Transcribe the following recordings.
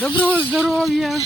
Доброго здоров'я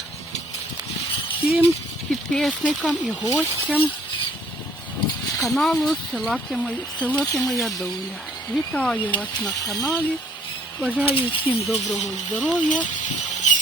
всім підписникам і гостям каналу Село Ти Моя Доля. Вітаю вас на каналі. Бажаю всім доброго здоров'я,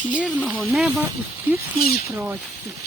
мирного неба, успішної праці.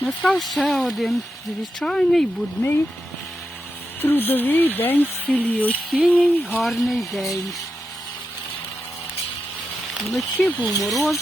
Настав ще один звичайний будний трудовий день в селі. Осінній гарний день. Вночі був мороз,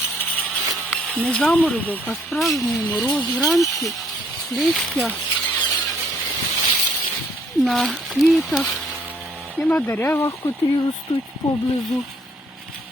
не заморозок, а справжній мороз. Вранці листя на квітах і на деревах, котрі ростуть поблизу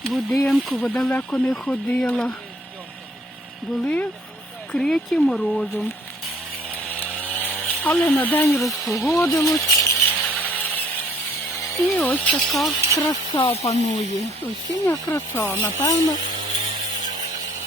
будинку, бо далеко не ходила. Були вкриті морозом. Але на день розпогодилось. І ось така краса панує. Осіння краса. Напевно,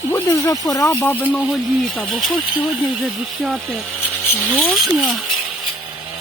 буде вже пора бабиного літа, бо хоч сьогодні вже 10 жовтня,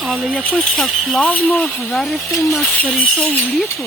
але якось так плавно вересень наш перейшов в літо.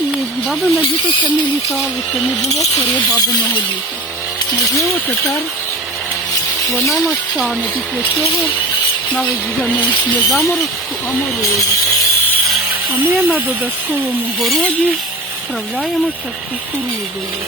І бабине літо ще не літало, ще не було пори бабиного літа. Можливо, тепер вона настане після цього навіть вже не заморозку, а морозу. А ми на додатковому городі справляємося з кукурудзою.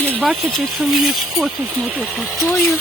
Як бачите, чоловік косить мотокосою.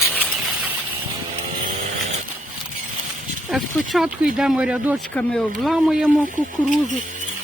Так спочатку йдемо рядочками, обламуємо кукурудзу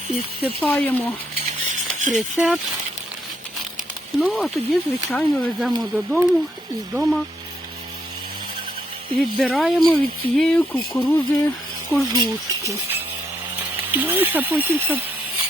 і всипаємо прицеп. Ну, а тоді, звичайно, веземо додому і вдома відбираємо від цієї кукурузи кожушки. Ну і потім ще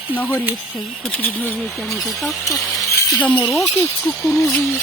на горі ще потрібно витягнути. Так що замороки з кукурузою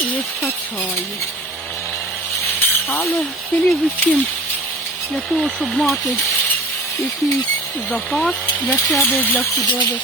вистачає. Але з усім для того, щоб мати якийсь запас для себе, для худоби,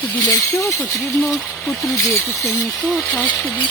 то біля цього потрібно потрудитися. Нічого так собі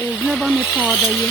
е, з неба не падає.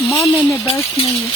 Мани небесної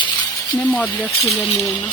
нема для селянина.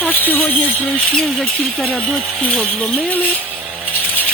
Так сьогодні пройшли вже кілька рядочків обломили.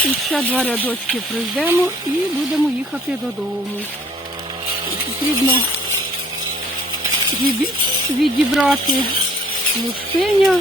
І ще два рядочки пройдемо і будемо їхати додому. Потрібно відібрати лустиня,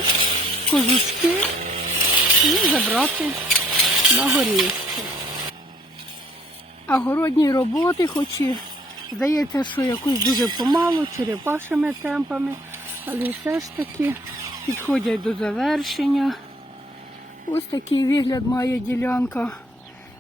кожушки і забрати на горішки. А городні роботи, хоч і здається, що якось дуже помало, черепашими темпами, але все ж таки підходять до завершення. Ось такий вигляд має ділянка,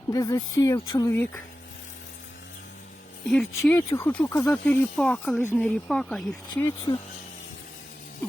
де засіяв чоловік гірчицю, хочу казати ріпак, але ж не ріпак, а гірчицю.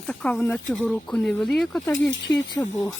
Така вона цього року невелика та гірчиця, бо,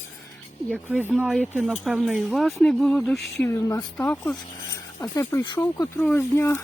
як ви знаєте, напевно, і у вас не було дощів, і в нас також. А це прийшов котрого дня,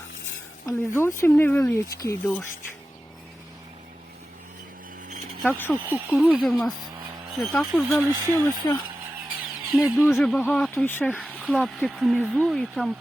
але зовсім невеличкий дощ. Так що кукурузи в нас ще також залишилося не дуже багато, ще клаптик внизу і там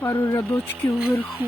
пару рядочків вверху.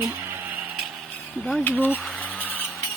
Дай Бог,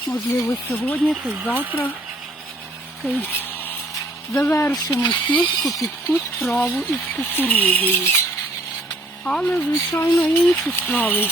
можливо, сьогодні, то завтра завершимо цю копітку справу із кукурудзою. Але, звичайно, інші справи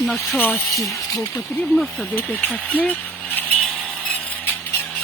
на часі, бо потрібно садити часник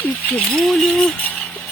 і цибулю.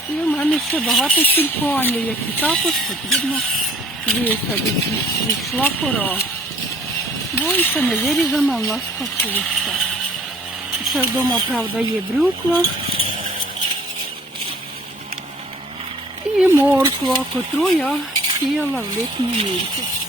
І в мене ще багато тюльпанів, які також потрібно висадити. Відійшла пора. Бо і ще не вирізана у нас капуста. Ще вдома, правда, є брюква і морква, котру я сіяла в літній місяць.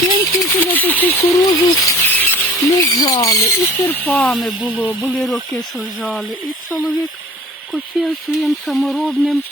Чим тільки на ту кукурузу не жали. І серпами було, були роки, що жали. І чоловік косив своїм саморобним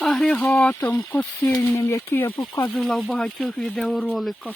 агрегатом косильним, який я показувала в багатьох відеороликах.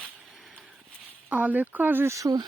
Але каже, що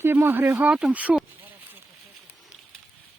тим агрегатом, що.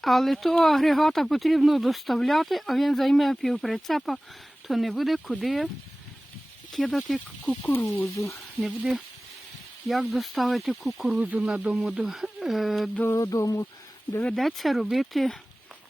Але того агрегата потрібно доставляти, а він займе півприцепа, то не буде куди кидати кукурузу. Не буде як доставити кукурудзу на дому до, е, додому. Доведеться робити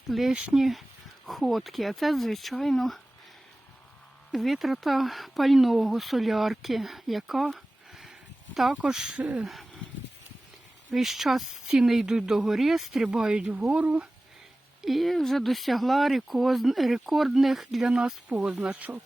лишні ходки. А це, звичайно, витрата пального солярки, яка також е, весь час ціни йдуть догори, стрибають вгору і вже досягла рекордних для нас позначок.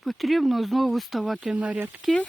Потрібно знову ставати на рядки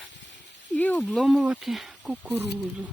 і обломувати кукурудзу.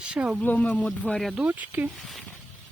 Ще обломимо два рядочки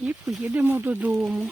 і поїдемо додому.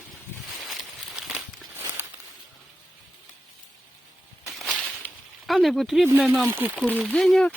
А не потрібне нам кукурудзиня.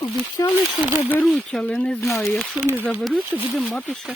Обіцяли, що заберуть, але не знаю. Якщо не заберуть, то будемо мати ще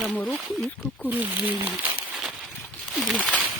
заморозку із кукурудзиною.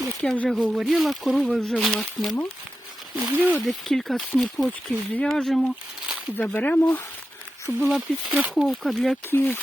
Як я вже говорила, корови вже в нас нема. Можливо, десь кілька сніпочків зв'яжемо і заберемо, щоб була підстраховка для кіз.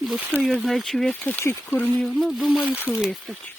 Бо хто його знає, чи вистачить кормів. Ну, думаю, що вистачить.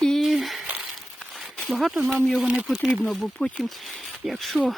І багато нам його не потрібно, бо потім, якщо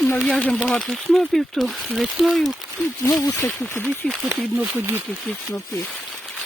нав'яжемо багато снопів, то весною знову ж таки кудись їх потрібно подіти, ці снопи,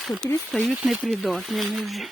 котрі стають непридатними вже.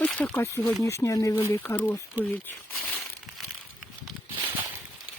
Ось така сьогоднішня невелика розповідь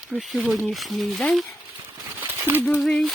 про сьогоднішній день трудовий.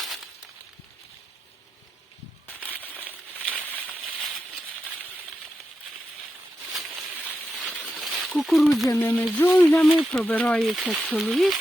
Кукурудзяними джунглями пробирається чоловік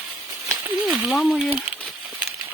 і обламує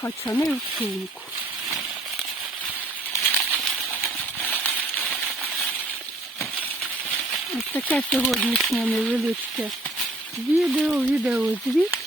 качани в сумку. Ось таке сьогоднішнє невеличке відео, відеозвіт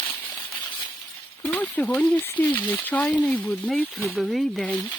про сьогоднішній звичайний будний трудовий день.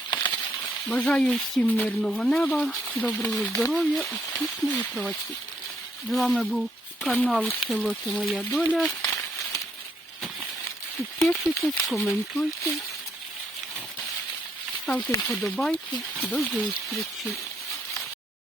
Бажаю всім мирного неба, доброго здоров'я, успішної праці. З вами був канал Село Це Моя Доля. Підписуйтесь, коментуйте, ставте вподобайки. До зустрічі!